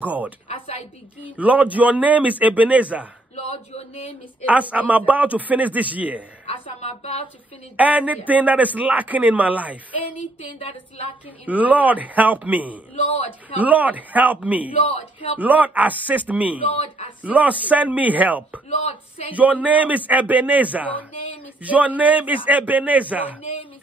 God. as I begin, Lord, your name is Ebenezer. Lord, your name is As I'm about to finish this year, as I'm about to finish this anything year, that is lacking in my life, anything that is lacking in my Lord, help me. Lord, help Lord, me. help me. Lord, help me. Lord, assist me. Lord, assist Lord, send me help. Lord, send Your me name help. is Ebenezer. Your name is Your name is Ebenezer. Ebenezer. Your name is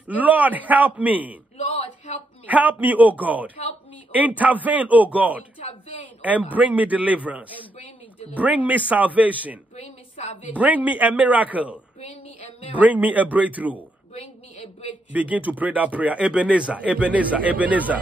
Lord, help me. Lord, help me. Help me, O God. Help me. Intervene, O God. Intervene. oh and God, bring me deliverance. and bring me deliverance. Bring me salvation. Bring me salvation. Bring me a miracle. Bring me a miracle. Bring me a breakthrough. Bring me a breakthrough. Begin to pray that prayer. Ebenezer, Ebenezer, Ebenezer.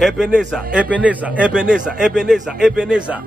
Ebenezer, Ebenezer, Ebenezer, Ebenezer, Ebenezer.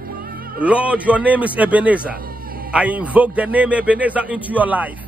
Lord, your name is Ebenezer. I invoke the name Ebenezer into your life.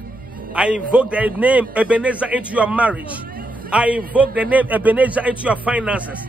I invoke the name Ebenezer into your marriage. I invoke the name Ebenezer into your finances.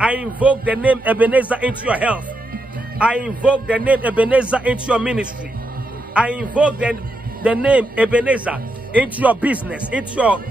I invoke the name Ebenezer into your health. I invoke the name Ebenezer into your ministry. I invoke the, the name Ebenezer into your business, into your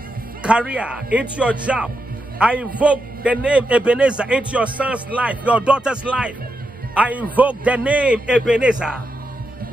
career, into your job. I invoke the name Ebenezer into your son's life, your daughter's life. I invoke the name Ebenezer.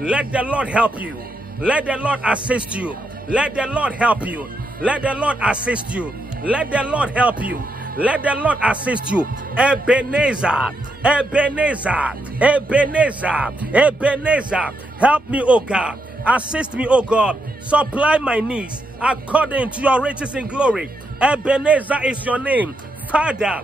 Let the Lord help you. Let the Lord assist you. Let the Lord help you. Let the Lord assist you. Let the Lord help you. Let the Lord assist you. Ebenezer, Ebenezer, Ebenezer, Ebenezer. Help me, O God. Assist me, O God. Supply my needs according to your riches in glory. Ebenezer is your name. Father,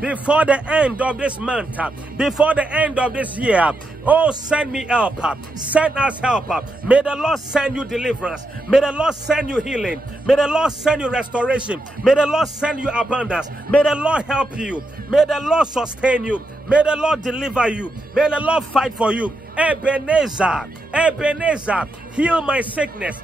before the end of this month, before the end of this year, oh, send me help. Send us help. May the Lord send you deliverance. May the Lord send you healing. May the Lord send you restoration. May the Lord send you abundance. May the Lord help you. May the Lord sustain you. May the Lord deliver you. May the Lord fight for you. Ebenezer, Ebenezer, heal my sickness.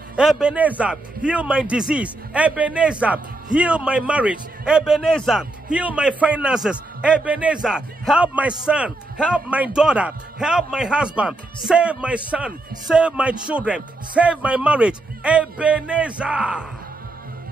Ebenezer, heal my disease. Ebenezer, heal my marriage. Ebenezer, heal my finances. Ebenezer, help my son, help my daughter, help my husband, save my son, save my children, save my marriage. Ebenezer,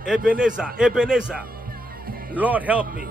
Ebenezer, Ebenezer, Lord help me.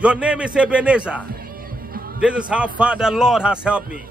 Your name is Ebenezer. This is how far the Lord has helped me.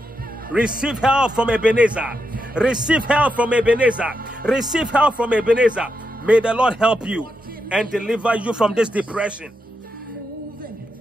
Receive help from Ebenezer. Receive help from Ebenezer. Receive help from Ebenezer. May the Lord help you and deliver you from this depression.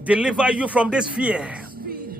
Deliver you from this fear.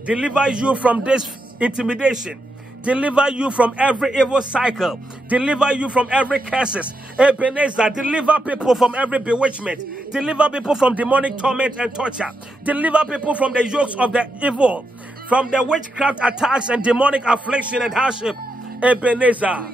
Deliver you from this intimidation. Deliver you from every evil cycle. Deliver you from every curses. Ebenezer, deliver people from every bewitchment. Deliver people from demonic torment and torture. Deliver people from the yokes of the evil, from the witchcraft attacks and demonic affliction and hardship. Ebenezer,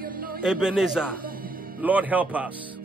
Ebenezer, Lord help us.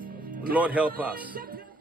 Lord help us.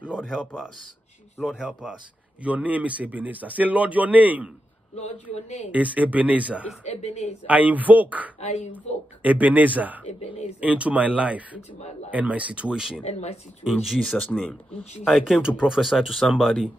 Lord help us. Lord help us. Your name is Ebenezer. Say, Lord, your name Lord, your name is Ebenezer. is Ebenezer. I invoke I invoke Ebenezer Ebenezer into my life into my life and my situation. and my situation. In Jesus' name. In Jesus' I came to prophesy to somebody.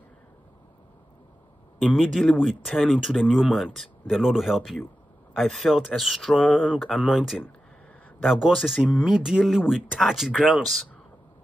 Immediately we turn into the new month, the Lord will help you. I felt a strong anointing that God says immediately we touch grounds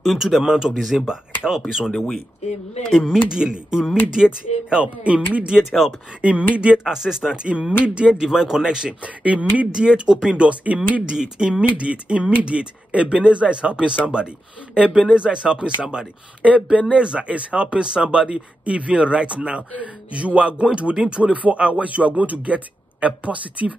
into the month of December, help is on the way. Amen. Immediately, immediate help, immediate help, immediate assistance, immediate divine connection, immediate open doors, immediate, immediate, immediate. Ebenezer is helping somebody. Ebenezer is helping somebody. Ebenezer is helping somebody even right now. You are going to, within 24 hours, you are going to get a positive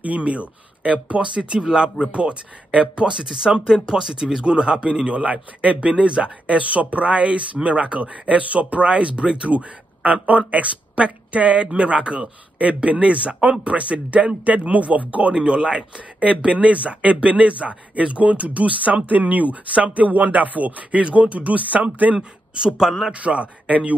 email a positive lab report, a positive, something positive is going to happen in your life. Ebenezer, a surprise miracle, a surprise breakthrough, an unexpected miracle. Ebenezer, unprecedented move of God in your life. Ebenezer, Ebenezer is going to do something new, something wonderful. He's going to do something supernatural, and you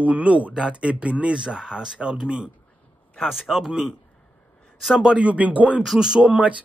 will know that Ebenezer has helped me. Has helped me. Somebody, you've been going through so much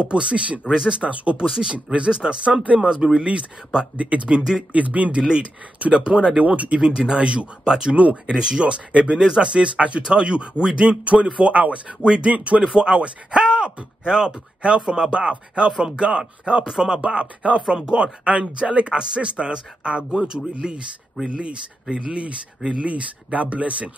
opposition, resistance, opposition, resistance. Something must be released, but it's been it's been delayed to the point that they want to even deny you. But you know it is yours. Ebenezer says, I should tell you within 24 hours. Within 24 hours, help, help, help from above, help from God, help from above, help from God. Angelic assistants are going to release release, release, release that blessing,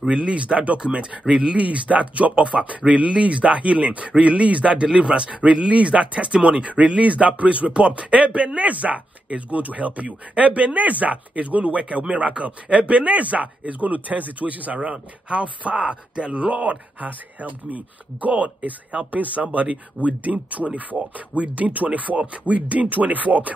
release that document, release that job offer, release that healing, release that deliverance, release that testimony, release that praise report. Ebenezer is going to help you. Ebenezer is going to work a miracle. Ebenezer is going to turn situations around. How far the Lord has helped me. God is helping somebody within 24, within 24, within 24,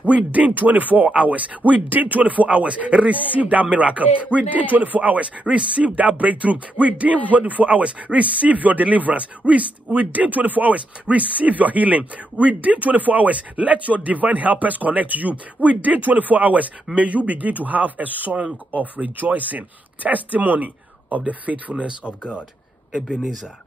within 24 hours, within 24 hours. Receive that miracle. Within 24 hours, receive that breakthrough. Within 24 hours, receive your deliverance. Re- Within 24 hours, receive your healing. Within 24 hours, let your divine helpers connect to you. Within 24 hours, may you begin to have a song of rejoicing, testimony of the faithfulness of God. Ebenezer,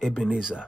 Ebenezer,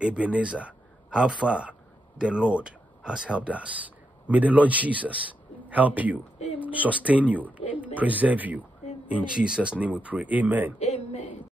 Ebenezer, how far the Lord has helped us. May the Lord Jesus help you, sustain you, preserve you. In Jesus' name we pray. Amen. Amen.